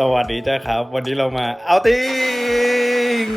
สวัสดีจ้าครับ วันนี้เรามาเอาติ้ง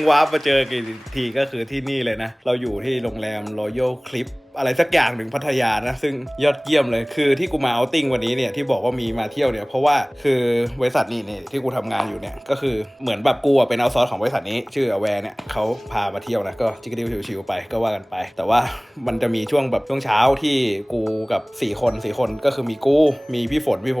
ว้ามาเจอกี่ทีก็คือที่นี่เลยนะ เราอยู่ที่โรงแรม Royal Clip อะไรสักอย่างหนึ่งพัทยานะ ซึ่งยอดเยี่ยมเลยคือที่กูมาเอาติ้งวันนี้เนี่ยที่บอกว่ามีมาเที่ยวเนี่ยเพราะว่าคือบริษัทนี่เนี่ยที่กูทำงานอยู่เนี่ยก็คือเหมือนแบบกูเป็นเอาซอร์ของบริษัทนี้ ชื่อ Aware เนี่ยเขาพามาเที่ยวนะก็จิกดิวชิวๆไปก็ว่ากันไป แต่ว่ามันจะมีช่วงแบบช่วงเช้าที่กูกับ 4 คน4คนก็คือมีกูมีพี่ฝนพี่ฝ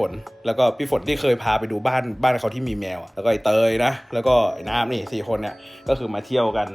น แล้วก็พี่ฝนที่เคยพาไปดูบ้านบ้านเขาที่มีแมวแล้วก็ไอ้เตยนะ แล้วก็ไอ้น้ำนี่สี่คนเนี่ยก็คือมาเที่ยวกัน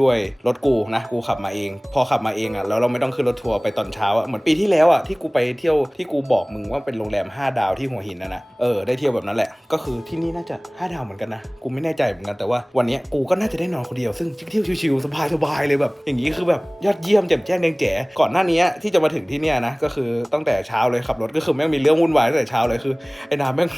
ด้วยรถกูนะกูขับมาเอง พอขับมาเองอะ่ะแล้วเราไม่ต้องขึ้นรถทัวร์ไปตอนเช้าอะ่ะเหมือนปีที่แล้วอะ่ะที่กูไปเที่ยวที่กูบอกมึงว่าเป็นโรงแรม 5 ดาวที่หัวหินนะนะเออได้เที่ยวแบบนั้นแหละ ก็คือที่นี่น่าจะ 5 ดาวเหมือนกันนะกูไม่แน่ใจเหมือนกันแต่ว่าวันนี้กูก็น่าจะได้นอนคนเดียวซึ่งเที่ยวชิวๆสบายๆเลยแบบ อย่างนี้คือแบบยอดเยี่ยมแจ่มแจ้งแดงแจ๋ก่อนหน้านี้ที่จะมาถึงที่เนี่ยนะก็คือตั้งแต่เช้าเลยขับรถก็คือแม่งมีเรื่องวุ่นวายตั้งแต่เช้าเลยคือไอ้น้ำแม่ง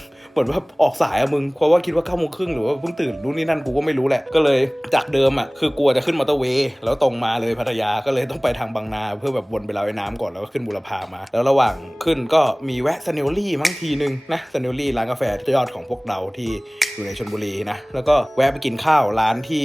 เหมือนว่าออกสายอะมึงเพราะว่าคิดว่าเก้าโมงครึ่งหรือว่าเพิ่งตื่นรู้นี่นั่นกูก็ไม่รู้แหละก็เลยจากเดิมอะคือกลัวจะขึ้นมอเตอร์เวย์แล้วตรงมาเลยพัทยาก็เลยต้องไปทางบางนา เพื่อแบบวนไปลอยน้ำก่อนแล้วก็ขึ้นบุรพามา แล้วระหว่างขึ้นก็มีแวะสเนลลี่มั้งทีนึงนะสเนลลี่ร้านกาแฟยอดของพวกเราที่อยู่ในชลบุรีนะแล้วก็แวะไปกินข้าวร้านที่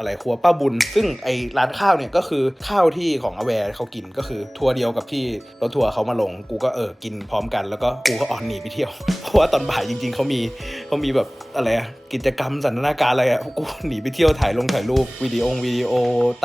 อะไรครัวป้าบุญ ซึ่งไอร้านข้าวเนี่ยก็คือข้าวที่ของอแวร์เขากินก็คือทัวร์เดียวกับที่รถทัวร์เขามาลง กูก็เออกินพร้อมกันแล้วก็กูก็ออนหนีไปเที่ยว เพราะว่าตอนบ่ายจริง ๆเขามีเขามีแบบอะไรอะกิจกรรมสันทนาการอะไรอะกูหนีไปเที่ยวถ่ายลงถ่ายรูปวิดีโอวิดีโอ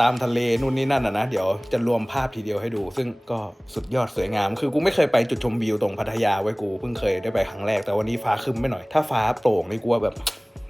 ตามทะเลนู่นนี่นั่นอะนะเดี๋ยวจะรวมภาพทีเดียวให้ดู ซึ่งก็สุดยอดสวยงาม คือกูไม่เคยไปจุดชมวิวตรงพัทยาไว้กูเพิ่งเคยได้ไปครั้งแรกแต่วันนี้ฟ้าคึ้มไปหน่อย ถ้าฟ้าโปร่งนี่กูว่าแบบ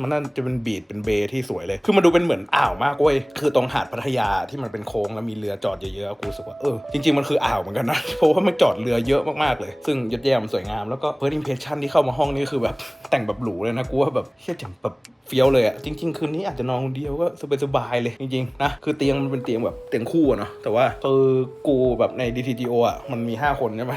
มันน่าจะเป็นบีดเป็นเบย์ที่สวยเลย คือมันดูเป็นเหมือนอ่าวมากเว้ย คือตรงหาดพัทยาที่มันเป็นโค้งแล้วมีเรือจอดเยอะๆ กูรู้สึกว่า เออ จริงๆ มันคืออ่าวเหมือนกันนะ เพราะว่ามันจอดเรือเยอะมากๆเลย ซึ่งยอดเยี่ยมสวยงาม แล้วก็ first impression ที่เข้ามาห้องนี้คือแบบแต่งแบบหรูเลยนะ กูว่าแบบเชี่ยจังแบบเฟี้ยวเลยอะจริง ๆ คืนนี้อาจจะนอนคนเดียวก็สบายๆเลยจริงๆนะ คือเตียงมันเป็นเตียงแบบเตียงคู่อะเนาะ แต่ว่าคือกูแบบใน DTGO อะมันมี 5 คนใช่ไหม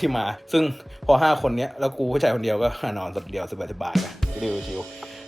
ที่มา ซึ่งพอ 5 คนเนี้ยแล้วกูผู้ชายคนเดียวก็นอนคนเดียวสบายๆนะชิว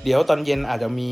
เดี๋ยวตอนเย็นอาจจะมี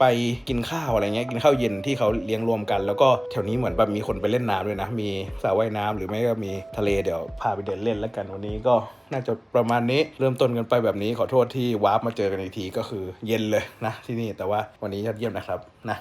ไปกินข้าวอะไรเงี้ยกินข้าวเย็นที่เขาเลี้ยงรวมกัน แล้วก็แถวนี้เหมือนแบบมีคนไปเล่นน้ำด้วยนะ มีสระว่ายน้ำหรือไม่ก็มีทะเลเดี๋ยวพาไปเดินเล่นแล้วกันวันนี้ก็น่าจะประมาณนี้เริ่มต้นกันไปแบบนี้ขอโทษที่วาร์ปมาเจอกันอีกทีก็คือเย็นเลยนะที่นี่แต่ว่าวันนี้ยอดเยี่ยมนะครับนะ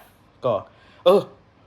ก็ เออ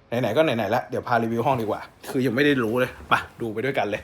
ไหนๆก็ไหนๆละเดี๋ยวพารีวิวห้องดีกว่า คือยังไม่ได้รู้เลยไปดูไปด้วยกันเลย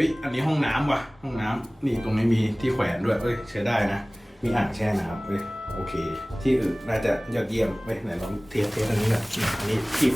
ฮ้ย อันนี้ห้องน้ำว่ะ ห้องน้ำนี่ตรงนี้มีที่แขวนด้วยเอ้ยใช้ได้นะ มีอ่างแช่น้ำเอ้ยโอเค ที่อื่นน่าจะยอดเยี่ยมเฮ้ยไหนลองเทียบเทียบอันนี้หน่อยอันนี้ที่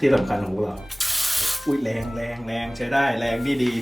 ที่สำคัญของพวกเรา อุ้ยแรงแรงแรงใช้ได้แรงดีดี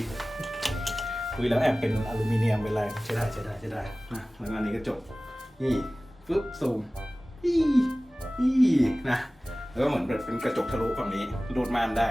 อุ้ยแล้วแอบเป็นอลูมิเนียมเป็นไรใช้ได้ใช้ได้ใช้ได้นะแล้วอันนี้ก็จบ นี่ฟึ๊บซูมอี้อี้นะแล้วก็เหมือนเป็นกระจกทะลุฝั่งนี้รูดม่านได้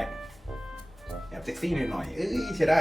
ซ็กซี่หน่อยๆเอ้ยใช้ได้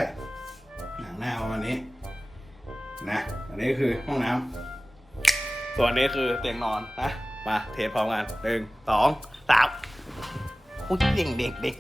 หนังหน้าประมาณนี้ นะ อันนี้คือห้องน้ำส่วนอันนี้คือเตียงนอนนะมาเทสพร้อมกันหนึ่งสองสามอุ้ยเด็กเด็กเด็ก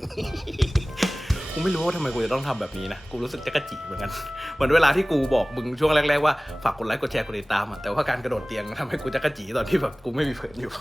กูไม่รู้ว่าทำไมกูจะต้องทำแบบนี้นะ กูรู้สึกจะกระจีเหมือนกัน เหมือนเวลาที่กูบอกมึงช่วงแรก ๆ ว่าฝากกดไลค์กดแชร์กดติดตามอะแต่ว่าการกระโดดเตียงทำให้กูจะกระจีตอนที่แบบกูไม่มีเพื่อนอยู่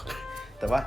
แต่ว่า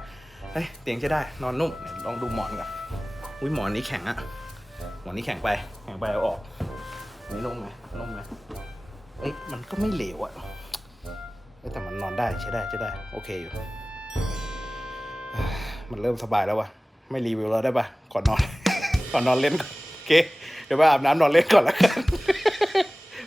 เฮ้ยเตียงใช้ได้นอนนุ่มไหนลองดูหมอนก่อนอุ้ยหมอนนี้แข็งอะ หมอนนี้แข็งไป แข็งไปเอาออกอันนี้นุ่มไหมนุ่มไหมเอ้ยมันก็ไม่เหลวอะเอ้ยแต่มันนอนได้ใช้ได้ใช้ได้ โอเคอยู่ มันเริ่มสบายแล้ววะไม่รีวิวแล้วได้ปะก่อนนอน ก่อนนอนเล่นก่อนโอเค เดี๋ยวไปอาบน้ำนอนเล่นก่อนแล้วกัน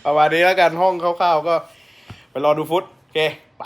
ประมาณนี้แล้วกันห้องคร่าวๆก็ ไปรอดูฟุต โอเค ไป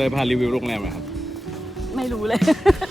ตยพารีวิวโรงแรมหนะครับไม่รู้เลย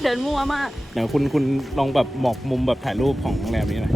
เดินมั่วมากเดี๋ยวคุณคุณลองแบบบอกมุมแบบถ่ายรูปของโรงแรมนี้หน่อย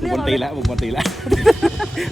บุกบนตีแล้วบุกบนตีแล้ว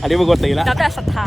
อันนี้บุกบนตีแล้วแล้วแต่ศรัทธา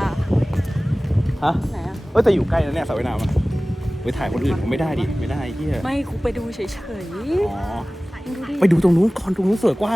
ฮะไหนอะเอ้ยแต่อยู่ใกล้นะเนี่ยสระว่ายน้ำอะไปถ่ายคนอื่นผมไม่ได้ดิไม่ได้เฮียไม่กูไปดูเฉยอ๋อๆมึงดูดิไปดูตรงนู้นก่อนตรงนู้นสวยกว่า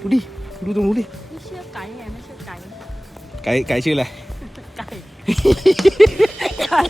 ดูดิดูตรงนู้นดิไม่เชื่อไก่ไงไม่เชื่อไก่ไกด์ไกด์ชื่ออะไร ไก่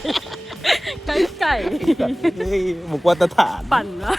ไก่ไก่ไก่เฮ้ยบุกวัตฐานปั่นวะ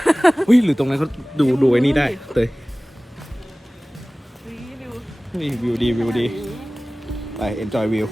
เฮ้ยหรือตรงนั้นเขาดูดูไอ้นี่ได้เตยรีวิวเฮ้ยวิวดีวิวดีไป enjoy view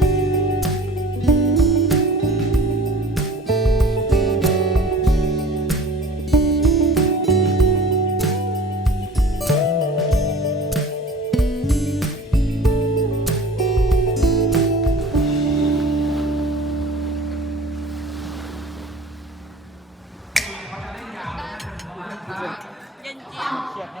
เย็นเจี๊ยบมั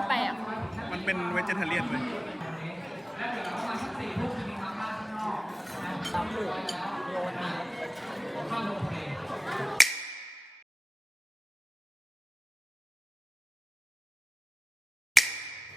นแปลกมันเป็นเวจเทเรียนเลย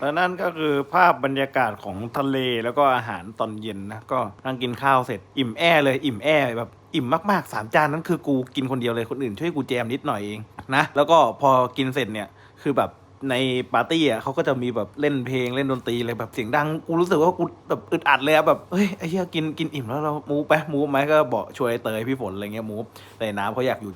และนั่นก็คือภาพบรรยากาศของทะเลแล้วก็อาหารตอนเย็นนะก็นั่งกินข้าวเสร็จอิ่มแอเลยอิ่มแอแบบอิ่มมากๆสามจานนั้นคือกูกินคนเดียวเลยคนอื่น ช่วยกูแจมนิดหน่อยเองนะแล้วก็พอกินเสร็จเนี่ยคือแบบในปาร์ตี้อะเขาก็จะมีแบบเล่นเพลงเล่นดนตรีอะไรแบบเสียงดังกูรู้สึกว่ากูแบบอึดอัดเลยอะแบบเฮ้ยไอ้เหี้ยกินกินอิ่มแล้วเรามูฟไปมูฟไหมก็บอกช่วยเตยพี่ฝนอะไรเงี้ยมูฟแต่น้ำเขาอยากอยู่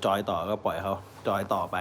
จอยต่อก็ปล่อยเขาจอยต่อไป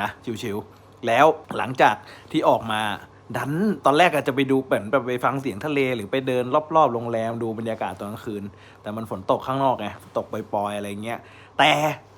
นะชิวๆแล้วหลังจากที่ออกมา ดันตอนแรกอาจจะไปดูเหมือนแบบไปฟังเสียงทะเลหรือไปเดินรอบๆโรงแรมดูบรรยากาศตอนกลางคืน แต่มันฝนตกข้างนอกไงตกปล่อยๆอะไรเงี้ย แต่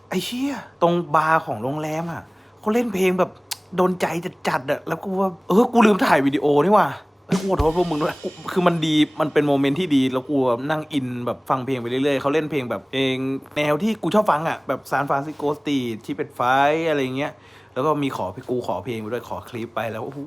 ไอ้เชี่ยตรงบาร์ของโรงแรมอะเขาเล่นเพลงแบบโดนใจจัดๆอะแล้วกูว่าเออกูลืมถ่ายวิดีโอนี่ว่ะเอ้ยกูขอโทษพวกมึงด้วยคือมันดี มันเป็นโมเมนต์ที่ดี แล้วกูนั่งอินแบบฟังเพลงไปเรื่อยๆ เขาเล่นเพลงแบบเพลงแนวที่กูชอบฟังอะ แบบซานฟรานซิสโกสตีที่เป็นไฟอะไรเงี้ย แล้วก็มีขอพี่กูขอเพลงไปด้วย ขอคลิปไปแล้วโอ้โห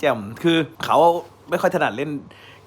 แจ่มคือเขาไม่ค่อยถนัดเล่น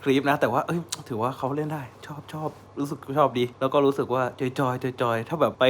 คลิปนะ แต่ว่าเอ้ยถือว่าเขาเล่นได้ ชอบชอบรู้สึกชอบดี แล้วก็รู้สึกว่าจอยจอยจอยจอยถ้าแบบไป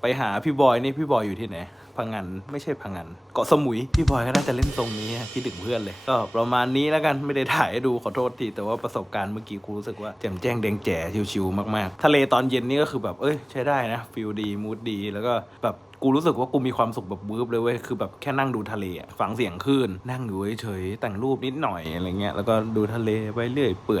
ไปหาพี่บอยนี่พี่บอยอยู่ที่ไหนพังงานไม่ใช่พังงานเกาะสมุย พี่บอยก็น่าจะเล่นตรงนี้คิดถึงเพื่อนเลย ก็ประมาณนี้แล้วกันไม่ได้ถ่ายให้ดูขอโทษที แต่ว่าประสบการณ์เมื่อกี้กูรู้สึกว่าแจ่มแจ้งแดงแจ๋ชิวๆมากๆ ทะเลตอนเย็นนี่ก็คือแบบเอ้ยใช้ได้นะฟิลดีมูดดี แล้วก็แบบ กูรู้สึกว่ากูมีความสุขแบบวืบเลยเว้ยคือแบบแค่นั่งดูทะเลอะฟังเสียงคลื่นนั่งอยู่เฉยๆแต่งรูปนิดหน่อยอะไรเงี้ยแล้วก็ดูทะเลไปเรื่อยเปื่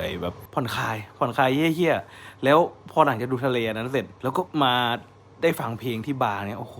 อยแบบผ่อนคลาย ผ่อนคลายเฮี้ยๆแล้วพอหลังจากดูทะเลนั้นเสร็จ แล้วก็มาได้ฟังเพลงที่บาร์เนี่ยโอ้โห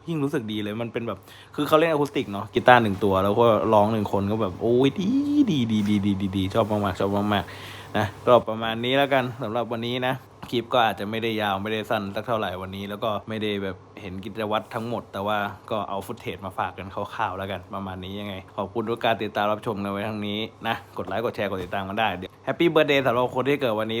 ยิ่งรู้สึกดีเลยมันเป็นแบบ คือเขาเล่นอะคูสติกเนาะกีตาร์หนึ่งตัว แล้วก็ร้องหนึ่งคนก็แบบโอ้ยดีดีดีดีดีดีชอบมากๆชอบมากๆนะก็ประมาณนี้แล้วกันสำหรับวันนี้นะ คลิปก็อาจจะไม่ได้ยาวไม่ได้สั้นสักเท่าไหร่วันนี้ แล้วก็ไม่ได้แบบเห็นกิจวัตรทั้งหมด แต่ว่าก็เอาฟุตเทจมาฝากกันคร่าวๆแล้วกันประมาณนี้ยังไง ขอบคุณทุกการติดตามรับชมกันไว้ทั้งนี้นะ กดไลค์กดแชร์กดติดตามกันได้เดี๋ยวแฮปปี้เบอร์เดย์สำหรับคนที่เกิดวันนี้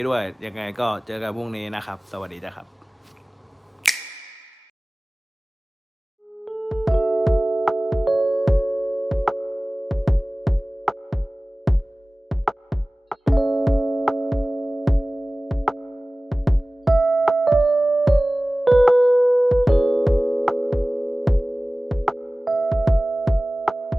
ด้วย ยังไงก็เจอกันพรุ่งนี้นะครับ สวัสดีจ้ะครับ